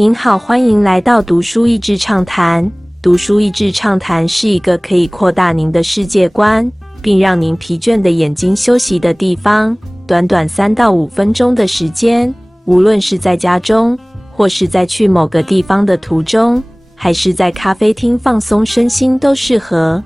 您好，欢迎来到读书益智畅谈。读书益智畅谈是一个可以扩大您的世界观，并让您疲倦的眼睛休息的地方。短短三到五分钟的时间，无论是在家中，或是在去某个地方的途中，还是在咖啡厅放松身心，都适合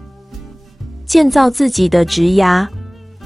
建造自己的职涯。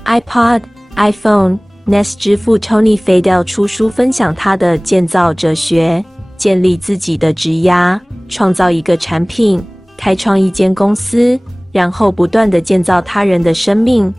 iPod、iPhone、Nest 之父 Tony Fadell 出书分享他的建造哲学：建立自己的职涯，创造一个产品，开创一间公司，然后不断的建造他人的生命。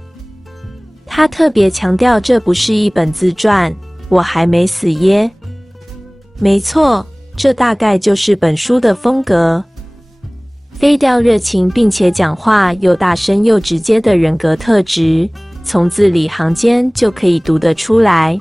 他特别强调，这不是一本自传。我还没死耶。没错，这大概就是本书的风格。飞调热情，并且讲话又大声又直接的人格特质。从字里行间就可以读得出来，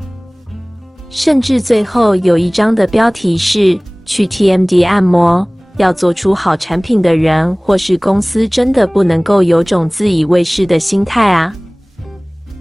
甚至最后有一章的标题是“去 TMD 按摩”。要做出好产品的人或是公司，真的不能够有种自以为是的心态啊！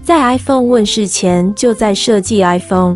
在 iPhone 问世前就在设计 iPhone，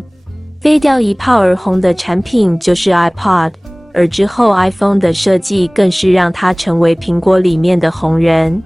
飞掉一炮而红的产品就是 iPod，而之后 iPhone 的设计更是让它成为苹果里面的红人。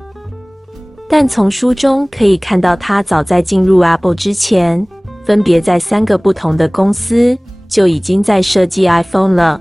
但从书中可以看到，他早在进入 Apple 之前，分别在三个不同的公司就已经在设计 iPhone 了。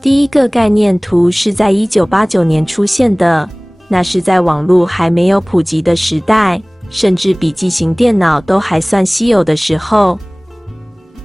第一个概念图是在一九八九年出现的，那是在网络还没有普及的时代，甚至笔记型电脑都还算稀有的时候。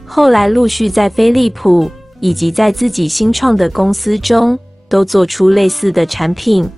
后来陆续在飞利浦以及在自己新创的公司中，都做出类似的产品。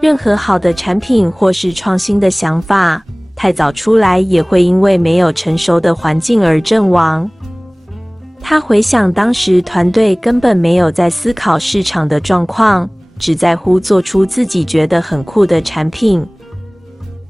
任何好的产品或是创新的想法，太早出来也会因为没有成熟的环境而阵亡。他回想当时团队根本没有在思考市场的状况，只在乎做出自己觉得很酷的产品，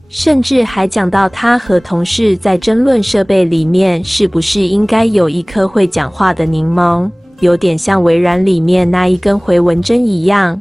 甚至还讲到他和同事在争论设备里面是不是应该有一颗会讲话的柠檬，有点像微软里面那一根回纹针一样。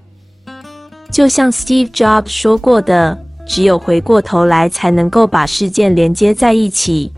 就像 Steve Jobs 说过的，只有回过头来，才能够把事件连接在一起。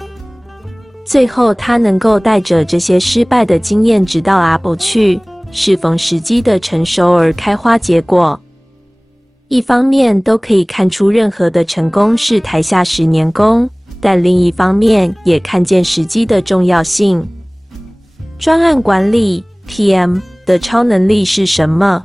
最后，他能够带着这些失败的经验，直到 Apple 去，适逢时机的成熟而开花结果。一方面都可以看出，任何的成功是台下十年功；但另一方面，也看见时机的重要性。专案管理 PM 的超能力是什么？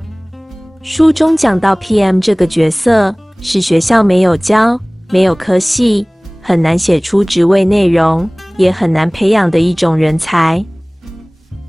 书中讲到，PM 这个角色是学校没有教、没有科系，很难写出职位内容，也很难培养的一种人才。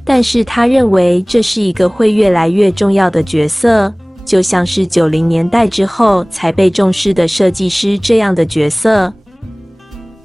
但是他认为这是一个会越来越重要的角色，就像是九零年代之后才被重视的设计师这样的角色。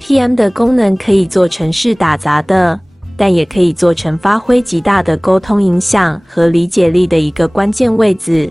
PM 的功能可以做成是打杂的，但也可以做成发挥极大的沟通影响和理解力的一个关键位置。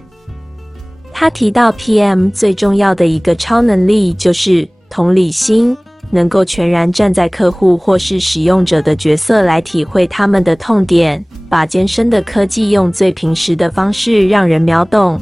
他提到，PM 最重要的一个超能力就是同理心，能够全然站在客户或是使用者的角色来体会他们的痛点，把艰深的科技用最平实的方式让人秒懂。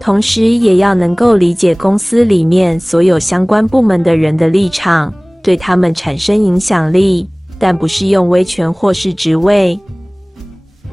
同时，也要能够理解公司里面所有相关部门的人的立场，对他们产生影响力，但不是用威权或是职位。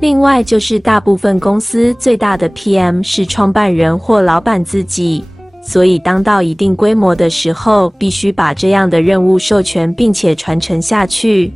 另外，就是大部分公司最大的 PM 是创办人或老板自己，所以当到一定规模的时候，必须把这样的任务授权并且传承下去。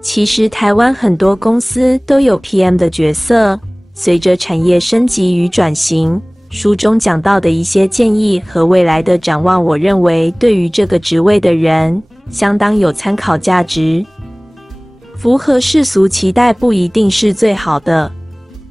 其实，台湾很多公司都有 PM 的角色。随着产业升级与转型，书中讲到的一些建议和未来的展望，我认为对于这个职位的人相当有参考价值。符合世俗期待不一定是最好的。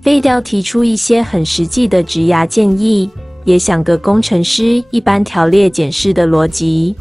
飞雕提出一些很实际的职涯建议，也想个工程师一般条列检视的逻辑。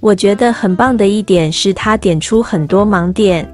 我觉得很棒的一点是他点出很多盲点。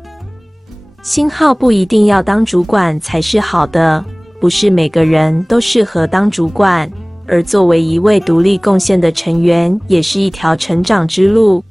星号不一定要当主管才是好的，不是每个人都适合当主管，而作为一位独立贡献的成员，也是一条成长之路。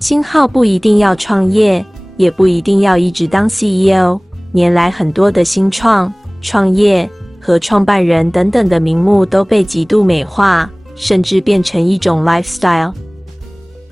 星号不一定要创业。也不一定要一直当 CEO。年来，很多的新创、创业和创办人等等的名目都被极度美化，甚至变成一种 lifestyle。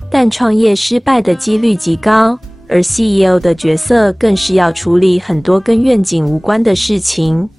但创业失败的几率极高，而 CEO 的角色更是要处理很多跟愿景无关的事情。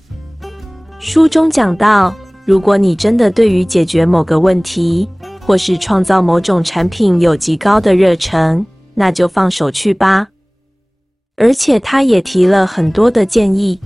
书中讲到，如果你真的对于解决某个问题，或是创造某种产品有极高的热忱，那就放手去吧。而且他也提了很多的建议。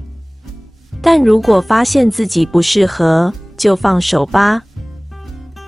但如果发现自己不适合，就放手吧。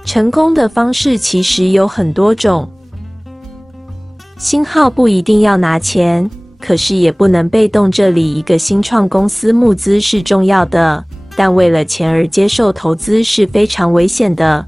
成功的方式其实有很多种。星号不一定要拿钱，可是也不能被动。这里一个新创公司募资是重要的，但为了钱而接受投资是非常危险的。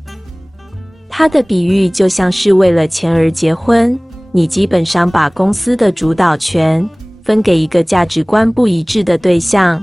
他的比喻就像是为了钱而结婚，你基本上把公司的主导权分给一个价值观不一致的对象。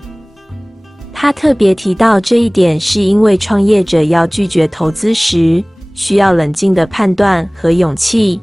他特别提到这一点，是因为创业者要拒绝投资时，需要冷静的判断和勇气。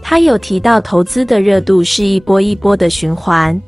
他有提到，投资的热度是一波一波的循环，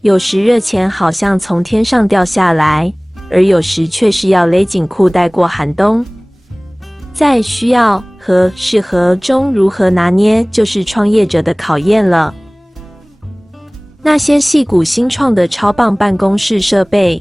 有时热钱好像从天上掉下来，而有时却是要勒紧裤带过寒冬。在需要和适合中如何拿捏，就是创业者的考验了。那些细谷新创的超棒办公室设备，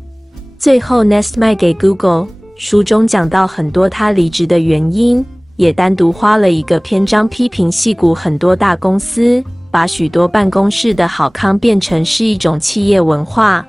最后 Nest 卖给 Google。书中讲到很多他离职的原因，也单独花了一个篇章批评细股很多大公司把许多办公室的好康变成是一种企业文化。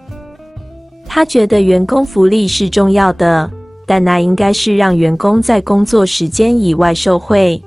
他觉得员工福利是重要的，但那应该是让员工在工作时间以外受惠。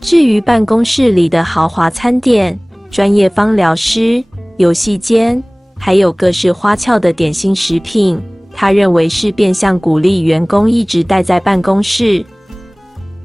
至于办公室里的豪华餐点、专业芳疗师，游戏间还有各式花俏的点心食品，他认为是变相鼓励员工一直待在办公室，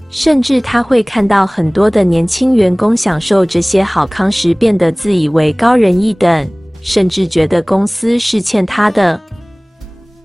甚至他会看到很多的年轻员工享受这些好康时，变得自以为高人一等，甚至觉得公司是欠他的。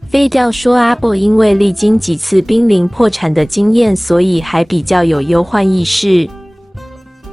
飞调说阿布因为历经几次濒临破产的经验，所以还比较有忧患意识。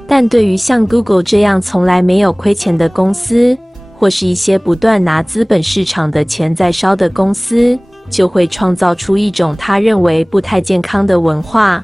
但对于像 Google 这样从来没有亏钱的公司，或是一些不断拿资本市场的钱在烧的公司，就会创造出一种他认为不太健康的文化。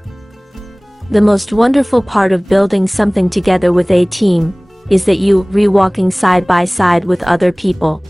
The most wonderful part of building something together with a team is that you re walking side by side with other people.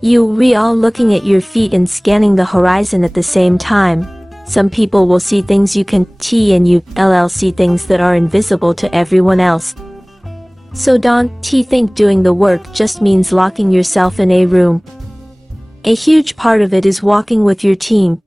You re all looking at your feet and scanning the horizon at the same time. Some people will see things you can T and you LLC things that are invisible to everyone else. So don't T think doing the work just means locking yourself in a room. A huge part of it is walking with your team.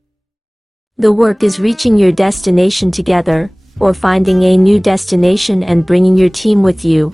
The work is reaching your destination together, or finding a new destination and bringing your team with you.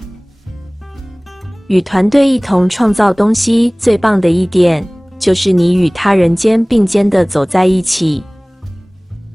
与团队一同创造东西，最棒的一点就是你与他人肩并肩的走在一起。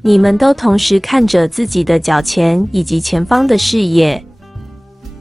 你们都同时看着自己的脚前以及前方的视野。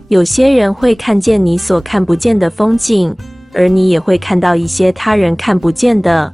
有些人会看见你所看不见的风景，而你也会看到一些他人看不见的。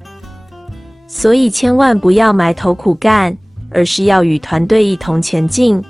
所以千万不要埋头苦干，而是要与团队一同前进。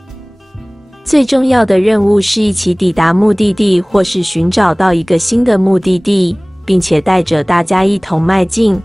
最重要的任务是一起抵达目的地，或是寻找到一个新的目的地，并且带着大家一同迈进。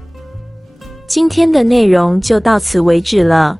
今天的内容就到此为止了。